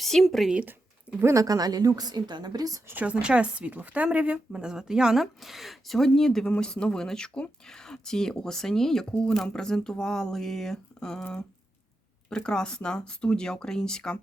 Всім привіт! Ви на каналі Lux in Tenebris, що означає світло в темряві. Мене звати Яна. Сьогодні дивимось новиночку цієї осені, яку нам презентували е, прекрасна студія українська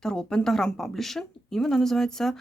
Таро Pentagram Publishing, і вона називається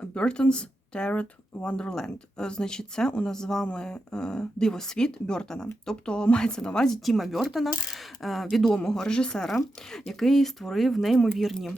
Burton's Tarot Wonderland. Е, Значить, це у нас з вами е, дивосвіт Бьортона. Тобто мається на увазі Тіма Бьортона, е, відомого режисера, який створив неймовірні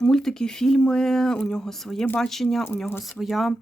мультики, фільми, у нього своє бачення, у нього своя,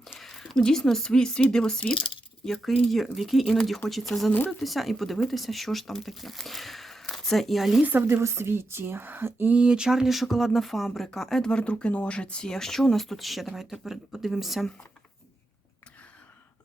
ну дійсно, свій, свій дивосвіт, який, в який іноді хочеться зануритися і подивитися, що ж там таке. Це і Аліса в дивосвіті, і Чарлі Шоколадна фабрика, Едвард Руки-ножиці. Що у нас тут ще? Давайте подивимося.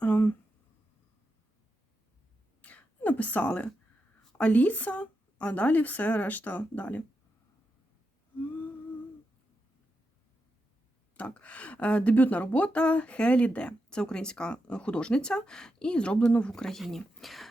Ем, Написали Аліса, а далі все решта далі. Так, е, дебютна робота Хелі Де. Це українська е, художниця і зроблено в Україні.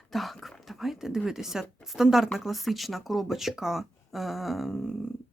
Так, давайте дивитися. Стандартна класична коробочка е,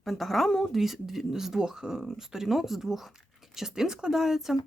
пентаграму дві, дві, з двох сторінок, з двох частин складається.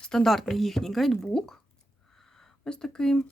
Стандартний їхній гайдбук. Ось такий.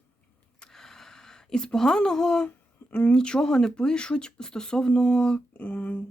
Із поганого нічого не пишуть стосовно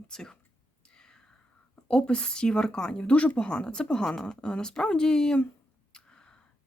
цих описів арканів. Дуже погано. Це погано. Е, Насправді,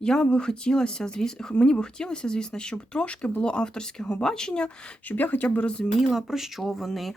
я би хотілася, звісно, мені би хотілося, звісно, щоб трошки було авторського бачення, щоб я хоча б розуміла, про що вони,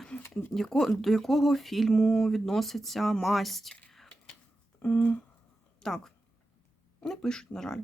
до якого фільму відноситься масть. Так, не пишуть, на жаль.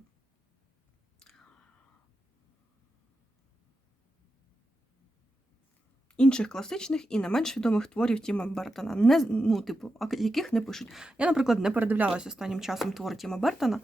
Інших класичних і не менш відомих творів Тіма Бертона, не, ну, типу, яких не пишуть. Я, наприклад, не передивлялася останнім часом твори Тіма Бертона,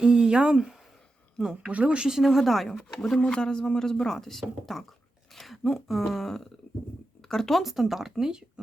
і я, ну, можливо, щось і не вгадаю. Будемо зараз з вами розбиратися. Так. Ну, е- картон стандартний, е-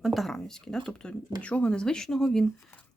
пентаграмівський, да? тобто нічого незвичного, він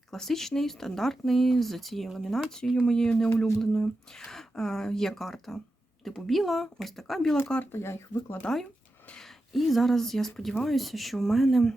класичний, стандартний, з цією ламінацією моєю неулюбленою. Е- є карта типу біла, ось така біла карта, я їх викладаю. І зараз я сподіваюся, що в мене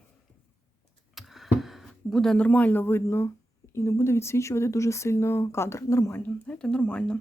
буде нормально видно і не буде відсвічувати дуже сильно кадр. Нормально, знаєте, нормально.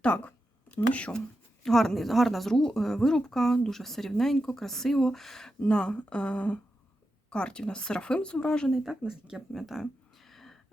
Так, ну що, гарний, гарна зру, е, вирубка, дуже все рівненько, красиво. На е, карті в нас серафим зображений, так, наскільки я пам'ятаю,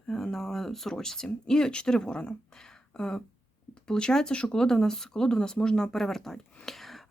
е, на сорочці. І чотири ворона. Получається, що колода в нас, колоду в нас можна перевертати.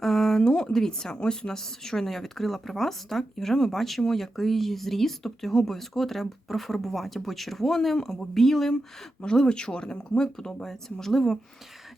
Е, ну, дивіться, ось у нас щойно я відкрила при вас, так, і вже ми бачимо, який зріст, тобто його обов'язково треба профарбувати або червоним, або білим, можливо, чорним, кому як подобається. Можливо,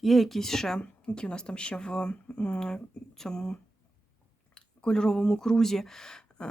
є якісь ще, які у нас там ще в цьому кольоровому крузі е,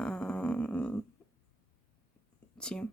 ці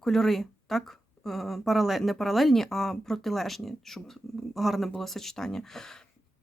кольори, так? Е, паралель, не паралельні, а протилежні, щоб гарне було сочетання.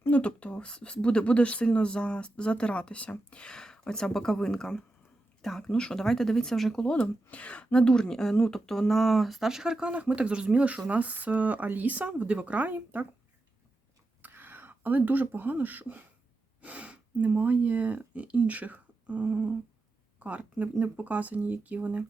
Ну, тобто, буде, буде ж сильно за, затиратися оця боковинка. Так, ну що, давайте дивитися вже колоду. На дурні, е, ну, тобто на старших арканах ми так зрозуміли, що у нас е, Аліса в дивокраї, так? Але дуже погано, що немає інших карт, не, не показані, які вони.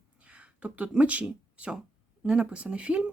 Тобто мечі, все, не написаний фільм,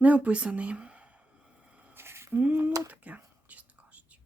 не описаний. Ну, таке, чесно кажучи.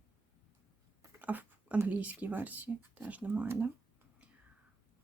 А в англійській версії теж немає, да?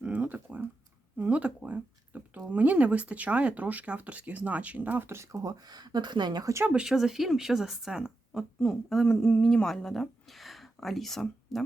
Ну, таке. Ну, таке. Тобто мені не вистачає трошки авторських значень, да, авторського натхнення. Хоча б що за фільм, що за сцена. От, ну, мінімальна, да? Аліса, да?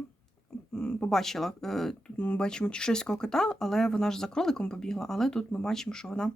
Побачила, е, тут ми бачимо чеширського кота, але вона ж за кроликом побігла, але тут ми бачимо, що вона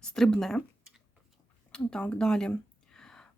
стрибне. Так, далі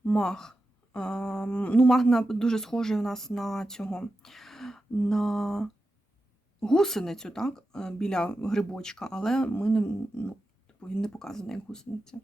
маг. Е, Ну, маг дуже схожий у нас на цього, на гусеницю, так, е, біля грибочка, але ми не, ну, типу, він не показаний як гусениця.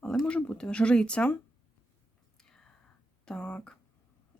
Але може бути. Жриця. Так.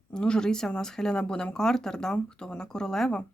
Ну, жриця в нас Хелена Бонем Картер, да? хто вона королева.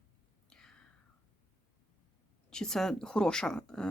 Чи це хороша е,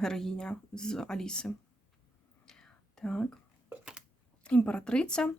героїня з Аліси? Так. Імператриця.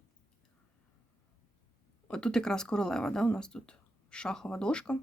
От тут якраз королева, да? у нас тут шахова дошка.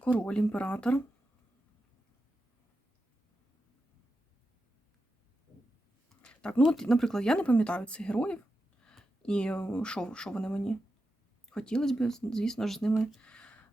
король, імператор. Так, ну от, наприклад, я не пам'ятаю цих героїв. І е, що, що вони мені? Хотілося б, звісно ж, з ними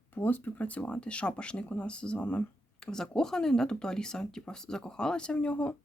поспівпрацювати. Шапошник у нас з вами закоханий, да? тобто Аліса типу, закохалася в нього.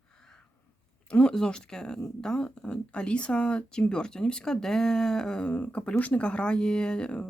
Ну, знову ж таки, да? Аліса Тімбертонівська, де е, капелюшника грає е,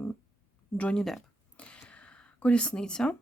Джонні Депп. Колісниця.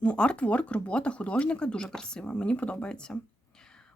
Ну, артворк, робота художника дуже красива. Мені подобається.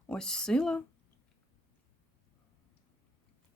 Ось сила.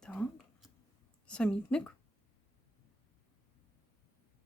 Так. Самітник.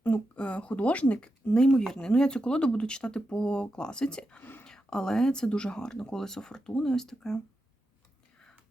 Ну, е, художник неймовірний. Ну, я цю колоду буду читати по класиці, але це дуже гарно. Колесо фортуни ось таке.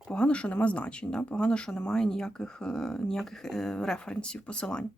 Погано, що нема значень, да? погано, що немає ніяких, е, ніяких е, референсів, посилань.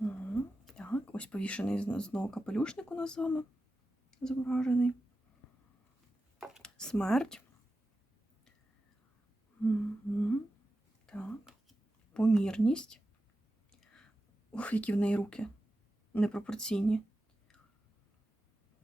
Угу. Так, ось повішений знову капелюшник у нас з вами зображений. Смерть. Так. Помірність. Ух, які в неї руки. Непропорційні.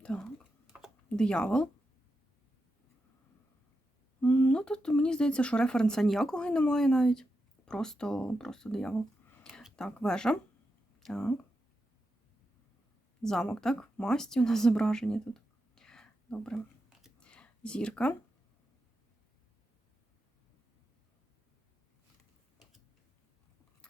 Так. Диявол. Ну, тут мені здається, що референса ніякого і немає навіть. Просто, просто диявол. Так, вежа. Так. Замок, так? Масті у нас зображені тут. Добре. Зірка.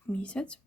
Місяць.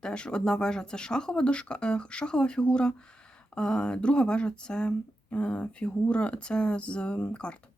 Теж одна вежа це шахова дошка, е, шахова фігура, друга вежа це е, фігура, це з карт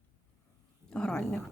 гральних.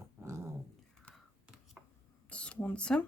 Сонце.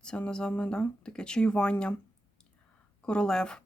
Це нас з да, таке чаювання королев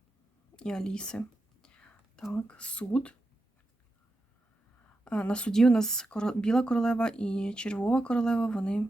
і Аліси. Так, суд. Е, На суді у нас біла королева і червова королева, вони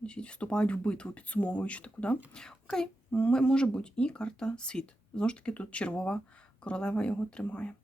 значить, вступають в битву, підсумовуючи таку, да? Окей, може бути. І карта світ. Знову ж таки, тут червова королева його тримає.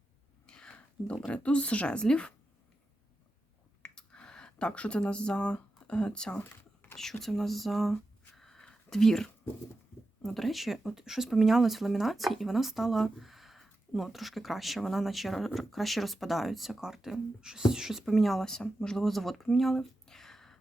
Добре, тут з жезлів. Так, що це в нас за е, ця? Що це в нас за двір? Ну, до речі, от щось помінялось в ламінації, і вона стала ну, трошки краще. Вона наче краще розпадаються карти. Щось, щось помінялося. Можливо, завод поміняли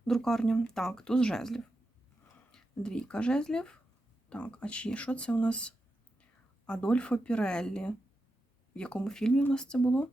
друкарню. Так, тут жезлів. Двійка жезлів. Так, а чи що це у нас Адольфо Піреллі? В якому фільмі у нас це було?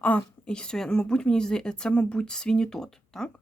А, і все, мабуть, мені це, мабуть, Свіні Тот, так?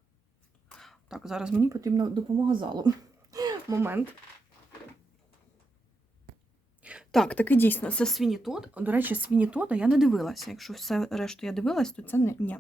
Так, зараз мені потрібна допомога залу. Момент. Так, таки дійсно, це Свіні Тод. До речі, Свіні Тода я не дивилася. Якщо все решту я дивилась, то це не ні.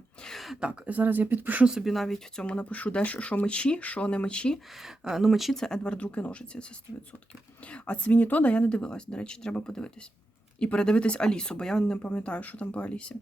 Так, зараз я підпишу собі навіть в цьому напишу, де що мечі, що не мечі. Е, Ну, мечі це Едвард Руки ножиці, це 100%. А Свіні Тода я не дивилась. До речі, треба подивитись. І передивитись Алісу, бо я не пам'ятаю, що там по Алісі.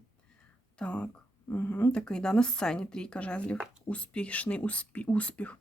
Так, угу, такий, да, на сцені трійка жезлів. Успішний успі, успіх.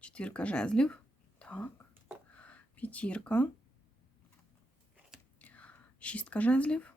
Четвірка жезлів. Так. П'ятірка. Шістка жезлів.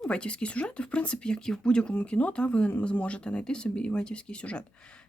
Ну, Ветівські сюжети, в принципі, як і в будь-якому кіно, та ви зможете знайти собі і ветівський сюжет.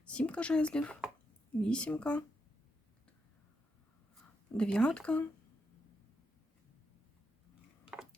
Сімка жезлів, вісімка, дев'ятка,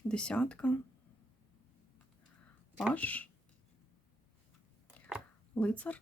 десятка, паш, лицар,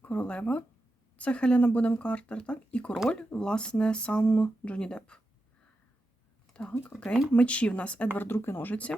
королева. Це Хелена Бодем Картер, так? І король, власне, сам Джонні Депп. Так, окей. Мечі в нас Едвард Руки ножиці.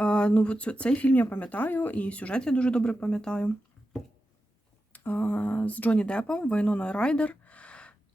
Е, ну, цей фільм я пам'ятаю, і сюжет я дуже добре пам'ятаю. Е, з Джонні Деппом, Вайноною Райдер.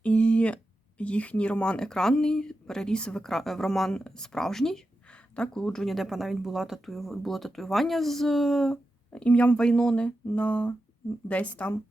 І їхній роман екранний переріс в, екра... в роман справжній. Так, у Джонні Деппа навіть була татую... було татуювання з е, ім'ям Вайнони на десь там.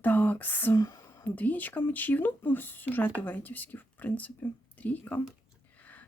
Так, з двічка мечів. Ну, сюжети вейтівські, в принципі. Трійка.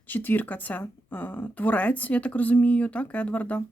Четвірка це е, творець, я так розумію, так, Едварда.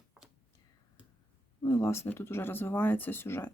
Ну і, власне, тут уже розвивається сюжет.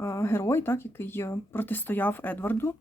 Е, Герой, так, який протистояв Едварду.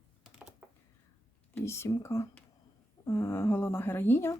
Вісімка. Е, Головна героїня.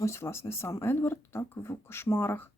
Ось, власне, сам Едвард, так, в кошмарах.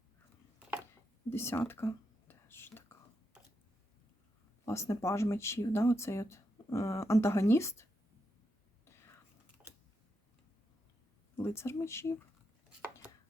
Десятка. Теж така. Власне, паж мечів, да, оцей от е, антагоніст. Лицар мечів.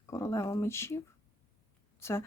Королева мечів. Це, е,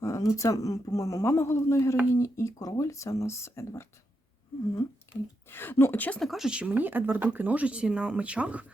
ну, це, по-моєму, мама головної героїні, і король це у нас Едвард. Угу. Ну, чесно кажучи, мені Едвард руки ножиці на мечах.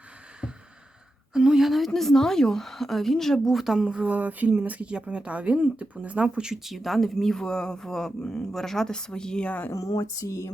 Ну, я навіть не знаю. Е, Він же був там в фільмі, наскільки я пам'ятаю, він, типу, не знав почуттів, да? не вмів е, в, виражати свої емоції,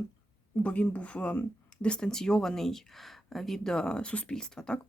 бо він був е, дистанційований від суспільства, так?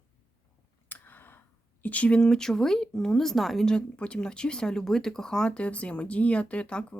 І чи він мечовий, ну не знаю. Він же потім навчився любити, кохати, взаємодіяти, так,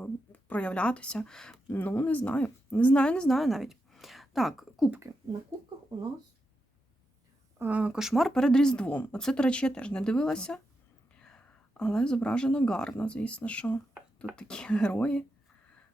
проявлятися. Ну, не знаю. Не знаю, не знаю навіть. Так, кубки. На кубках у нас кошмар перед Різдвом. Оце, до речі, я теж не дивилася. Але зображено гарно, звісно, що тут такі герої.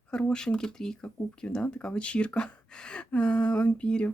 Хорошенькі трійка кубків, да? така вечірка е, вампірів.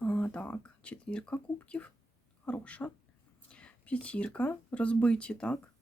А, так, четвірка кубків. Хороша. П'ятірка. Розбиті, так?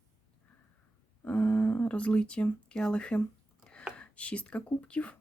Е, розлиті келихи. Шістка кубків.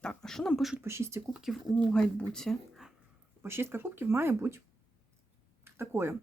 Так, а що нам пишуть по шістці кубків у гайдбуці? По шістка кубків має бути такою.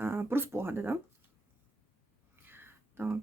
Е, про спогади, да? Так.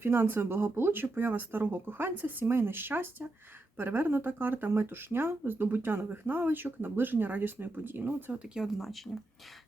Фінансове благополуччя, поява старого коханця, сімейне щастя, перевернута карта, метушня, здобуття нових навичок, наближення радісної події. Ну, це такі означення.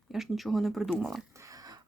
Я ж нічого не придумала.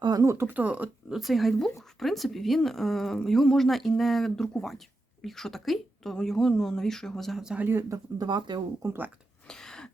Е, Ну, тобто, цей гайдбук, в принципі, він, е, його можна і не друкувати. Якщо такий, то його ну, навіщо його взагалі дав- давати у комплект?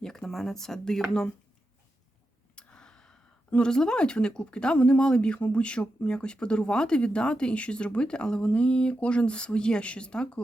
Як на мене, це дивно. Ну, розливають вони кубки, да? вони мали б їх, мабуть, щоб якось подарувати, віддати і щось зробити, але вони кожен своє щось так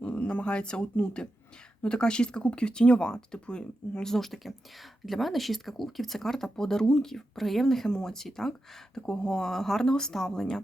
намагається утнути. Ну, така шістка кубків тіньова. Типу, знову ж таки, для мене шістка кубків це карта подарунків, приємних емоцій, так? такого гарного ставлення,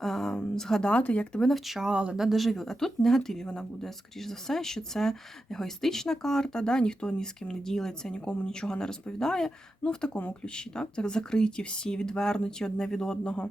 ем, згадати, як тебе навчали, да? дежавю. А тут негативі вона буде, скоріш за все, що це егоїстична карта, да? ніхто ні з ким не ділиться, нікому нічого не розповідає. Ну, в такому ключі, так? Це закриті всі, відвернуті одне від одного.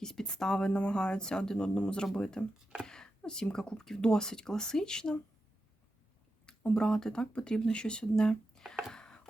Якісь підстави намагаються один одному зробити. Ну, сімка кубків досить класична. Обрати, так, потрібно щось одне.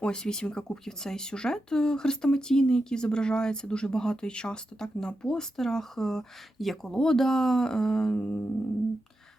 Ось вісімка кубків цей сюжет е, хрестоматійний, який зображається дуже багато і часто. Так, на постерах е, є колода, е,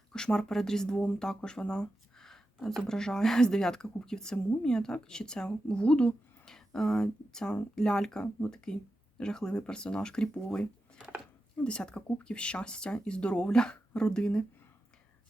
кошмар перед Різдвом також вона зображає. Ось дев'ятка кубків це мумія, так? Чи це Вуду, ця лялька, ну такий жахливий персонаж, кріповий. Десятка кубків, щастя і здоров'я родини.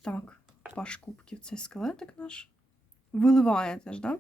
Так, паш кубків це скелетик наш. Виливає теж, да?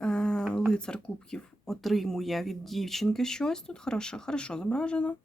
Е, лицар кубків отримує від дівчинки щось. Тут хорошо, хорошо зображено.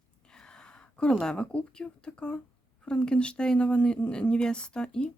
Королева кубків така Франкенштейнова не- не- невеста. І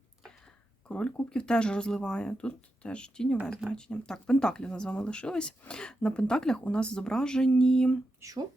король кубків теж розливає. Тут теж тіньове значення. Так, пентаклі у нас з вами лишились. На пентаклях у нас зображені. Що?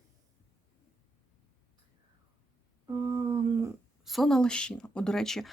Ем, Сона лощина. От, до речі,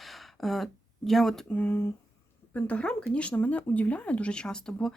е, я от пентаграм, звісно, мене удивляє дуже часто, бо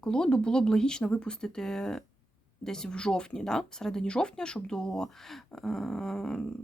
колоду було б логічно випустити десь в жовтні, да? в середині жовтня, щоб до е,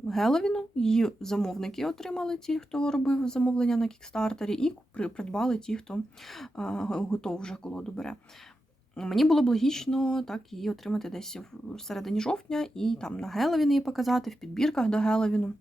Геловіну її замовники отримали, ті, хто робив замовлення на кікстартері, і придбали ті, хто е, готов вже колоду бере. Мені було б логічно так її отримати десь в середині жовтня і там на Геловін її показати, в підбірках до Геловіну,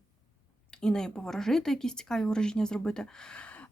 і нею поворожити, якісь цікаві ворожіння зробити.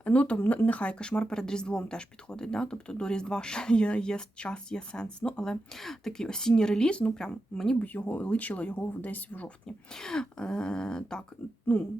Ну, н- нехай кошмар перед Різдвом теж підходить, да? тобто до Різдва ще є, є час, є сенс. Ну, але такий осінній реліз, ну прям мені б його личило його десь в жовтні. Е, так, ну,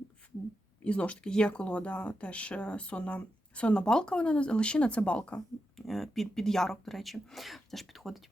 і знову ж таки, є колода теж е, сонна, сонна балка, вона лощина це балка е, під, під ярок, до речі, теж підходить.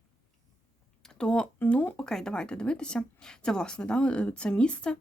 То, ну, окей, давайте дивитися. Це, власне, да, е, це місце.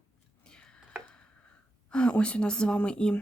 Ось у нас з вами і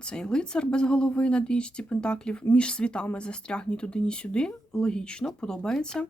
цей лицар без голови на двічці пентаклів. Між світами застряг ні туди, ні сюди. Логічно, подобається.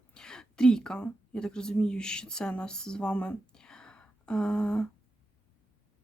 Трійка. Я так розумію, що це нас з вами. Е,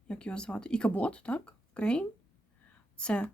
як його звати? Ікабот, так? Крейн. Це е,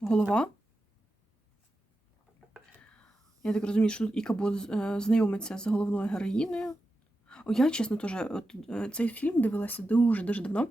голова. Я так розумію, що тут Іка буде е, знайомиться з головною героїною. О, я, чесно, теж от, е, цей фільм дивилася дуже-дуже давно,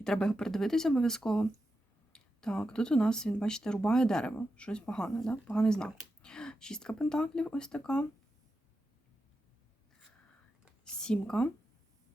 і треба його передивитися обов'язково. Так, тут у нас він, бачите, рубає дерево. Щось погане, да? поганий знак. Шістка пентаклів, ось така. Сімка.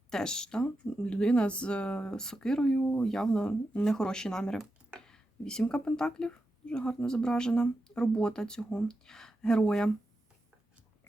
Теж, да? людина з е, сокирою, явно нехороші наміри. Вісімка пентаклів, дуже гарно зображена. Робота цього героя.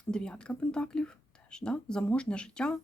Дев'ятка пентаклів, теж, да? заможне життя,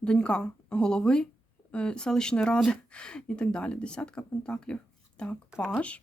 донька голови селищної ради і так далі. Десятка пентаклів. Так, паж,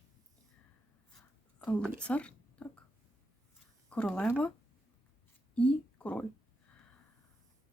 лицар, так, королева і король.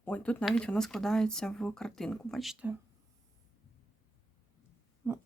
Ой, тут навіть вона складається в картинку, бачите? Ну,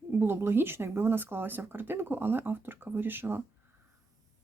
було б логічно, якби вона склалася в картинку, але авторка вирішила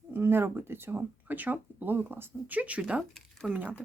не робити цього. Хоча було би класно. Чуть-чуть, да? Поміняти.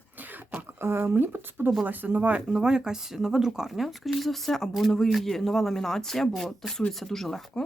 Так, е, мені сподобалася нова, нова якась нова друкарня, скоріш за все, або новий, нова ламінація, бо тасується дуже легко.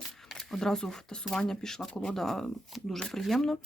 Одразу в тасування пішла колода дуже приємно.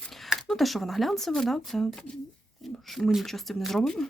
Ну, те, що вона глянцева, да, це ми нічого з цим не зробимо.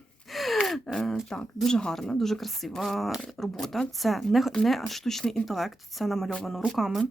Е, Так, дуже гарна, дуже красива робота. Це не, не штучний інтелект, це намальовано руками.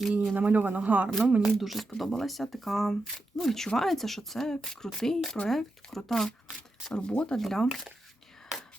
І намальовано гарно, мені дуже сподобалася. Така, ну, відчувається, що це крутий проєкт, крута робота для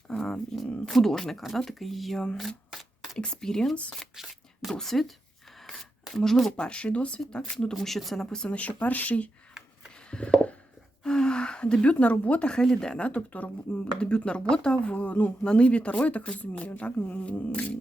е, художника. Да? Такий експірієнс, досвід. Можливо, перший досвід, так? Ну, тому що це написано, що перший дебютна робота Хелі Де, да? тобто дебютна робота в, ну, на ниві Таро, я так розумію. Так?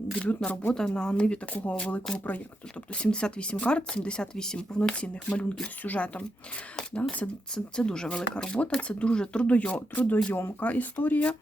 Дебютна робота на ниві такого великого проєкту. Тобто 78 карт, 78 повноцінних малюнків з сюжетом. Да? Це, це, це дуже велика робота, це дуже трудойо, трудойомка історія.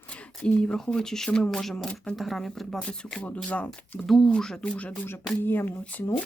І враховуючи, що ми можемо в пентаграмі придбати цю колоду за дуже-дуже дуже приємну ціну.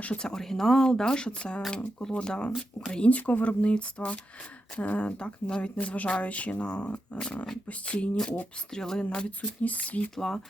Що це оригінал, да, що це колода українського виробництва, е, так, навіть незважаючи на е, постійні обстріли, на відсутність світла.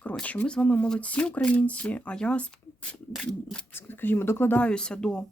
Коротше, ми з вами молодці, українці, а я, скажімо, докладаюся до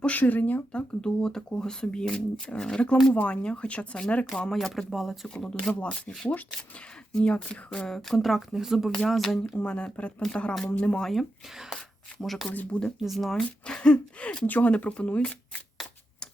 поширення, так, до такого собі е, рекламування, хоча це не реклама, я придбала цю колоду за власний кошт. Ніяких е, контрактних зобов'язань у мене перед пентаграмом немає. Може, колись буде, не знаю. Нічого не пропонують.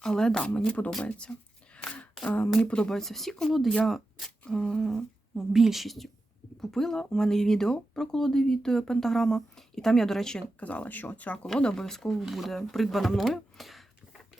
Але да, мені подобається. Е, Мені подобаються всі колоди. Я е, ну, більшість купила. У мене є відео про колоди від Пентаграма. І там я, до речі, казала, що ця колода обов'язково буде придбана мною.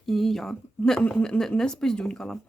І я не, не, не, спиздюнькала.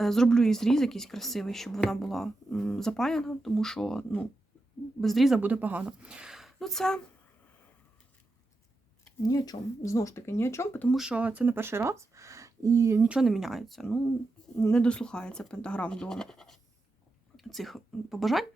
Е, Зроблю їй зріз якийсь красивий, щоб вона була запаяна, тому що ну, без зріза буде погано. Ну, це ні о чому. Знову ж таки, ні о чому, тому що це не перший раз і нічого не міняється. Ну, не дослухається пентаграм до цих побажань.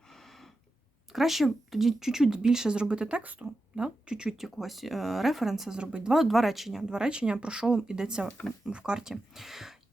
Краще тоді чуть-чуть більше зробити тексту, да? чуть-чуть якогось е, референса зробити. Два, два речення. Два речення, про що йдеться в карті.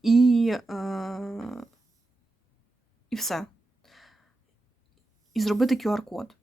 І, е, і все. І зробити QR-код.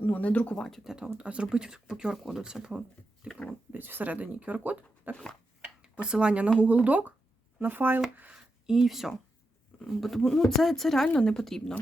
Ну, не друкувати, от це а зробити по QR-коду. Це по, типу, десь всередині QR-код. Так? Посилання на Google Doc, на файл, і все. Бо Ну, це, це реально не потрібно.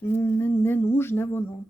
Не, не нужне воно.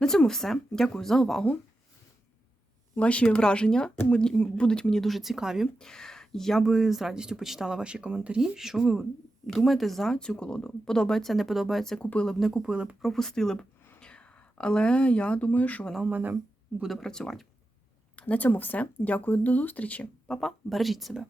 На цьому все. Дякую за увагу. Ваші враження будуть мені дуже цікаві. Я би з радістю почитала ваші коментарі, що ви думаєте за цю колоду. Подобається, не подобається, купили б, не купили б, пропустили б. Але я думаю, що вона в мене буде працювати. На цьому все. Дякую, до зустрічі. Па-па, бережіть себе.